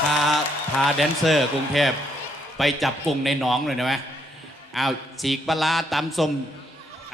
พาพาแดนเซอร์กรุงเทพไปจับกุ้งในหนองเลยนะไหมเอาฉีกปลาตำส้ม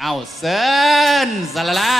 เอาเซินสลาลา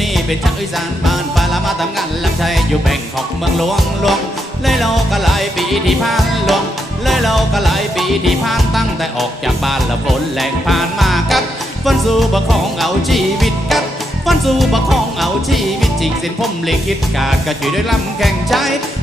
นี่เป็นชาวอีสานบ้านปาลามาทำงานรับใช้อยู่แบ่งของเมืองหลวงหลวงเลยเราก็หลายปีที่ผ่านหลวงเลยเราก็หลายปีที่ผ่านตั้งแต่ออกจากบ้านละฝนแรงผ่านมากับฟันสู้ประคองเอาชีวิตกับฟันสู้ประคองเอาชีวิตจริงสิ้นผมเลยคิดกาดก็อยู่ด้วยลำแข่งใจ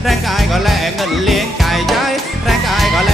แรงกายก็แลกเงินเลี้ยงกายใจแรงกายก็แล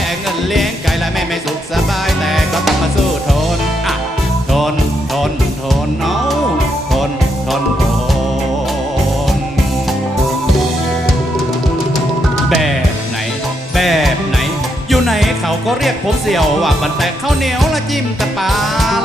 ก็เรียกผมเสี่ยวว่าบันแตกข้าวเหนียวละจิ้มแต่ปลา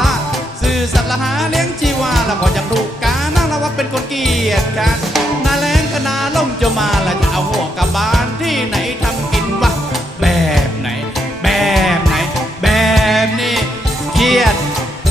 ละสื่อสัตว์ละหาเลี้ยงชีวาละพอจำถูกกาน่าละว่าเป็นคนเกียจกันนาแรงก็นาล่มจะมาละจะเอาหัวกลับบ้านที่ไหนทำกินวะแบบไหน แบบไหน แบบนี้เกียด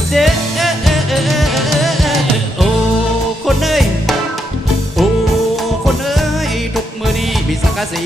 เด้อเออเออเออเออเออเออโอ้คนเอ้ยโอ้คนเอ้ยทุกมือนี้มีสังกะสี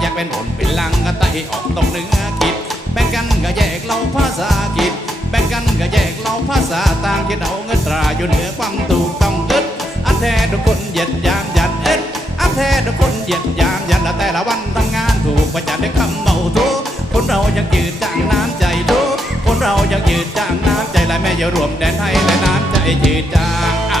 อยากเป็นผลเป็นลังกันไตออกตรงเหนือคิดแบ่งกันก็แยกเราภาษาคิดแบ่งกันก็แยกเราภาษาต่างคิดเอาเงินตราอยู่เหนือความถูกต้องอึดอันแท้ทุกคนเหยียดยามยันเอ็ดอันแท้ทุกคนเหยียดยามยันและแต่ละวันทำงานถูกประจันด้วยคำเมาทุกคนเรายังยืนจางน้ำใจทุกคนเรายังยืนจางน้ำใจและแม่อย่ารวมแดนไทยและน้ำใจยืนจางอะ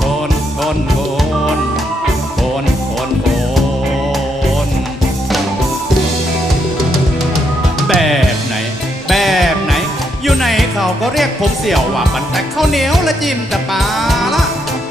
คนคนคน เขาก็เรียกผมเสี่ยวว่าปันแต่ข้าวเหนียวและจิ้มแต่ปลาละ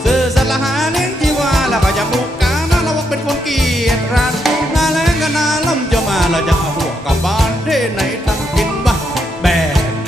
สื่อสารหาเลี้ยงที่ว่าแล้วก็จะบุกกานะเราว่าเป็นคนเกียจคร้านหนาแรงก็นาล่มจะมาเราจะเอาหัวกับบ้านที่ไหนทำกินวะแบบไหน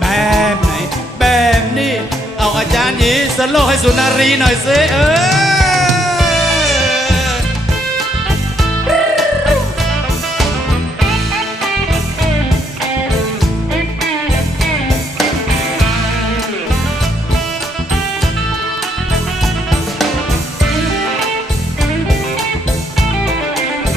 แบบไหนแบบนี้เอาอาจารย์ยีสโลให้สุนารีหน่อยสิเออ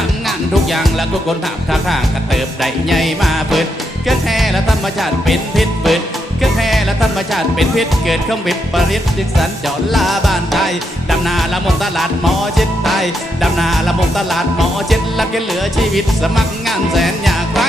ทำงานทุกอย่างแล้วก็คนถามท่าทางกระเติบได้ใหญ่มาเปิดเกิดแท้และธรรมชาติเป็นพิษเปิดเกิดแท้และธรรมชาติเป็นพิษเกิดข้องวิปริตจึงสันจาะลาบ้านไทยดำนาละมงตลาดหมอจิตไทยดำนาละมงตลาดหมอจิตลักเหลือชีวิตสมัครงานแสนอยากไร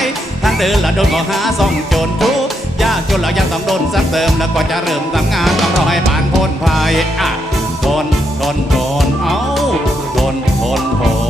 ทางเดินละโดนก็หาซ่องโจรทุกยากจนเรายังต้องโดนซ้ำเติมแล้วก็จะเริ่มทำงานต้องรอให้ผ่านพ้นภัยอะทนทนทนเอาทนทนทน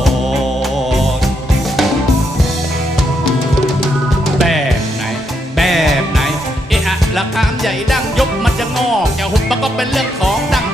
ดังยกมันจะงอกจะหุบมันก็เป็นเรื่องของดัง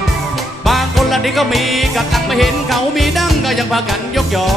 บางคนละนี่ก็มีกับตังไม่เห็นเขามีดังก็ยังพากันยกยอ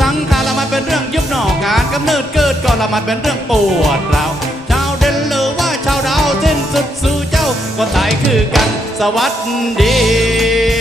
สังขารละมันเป็นเรื่องยุบหนอกการกำเนิดเกิดก็ละมันเป็นเรื่องปวดเราชาวเดนหรือว่าชาวดาวสิ้นสุดสู่เจ้าก็ตายคือกันสวัสดี